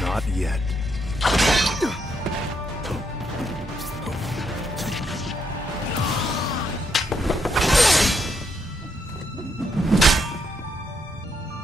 Not yet.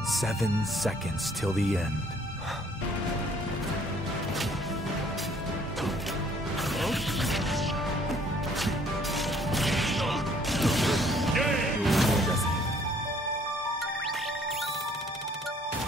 Seven seconds till the end.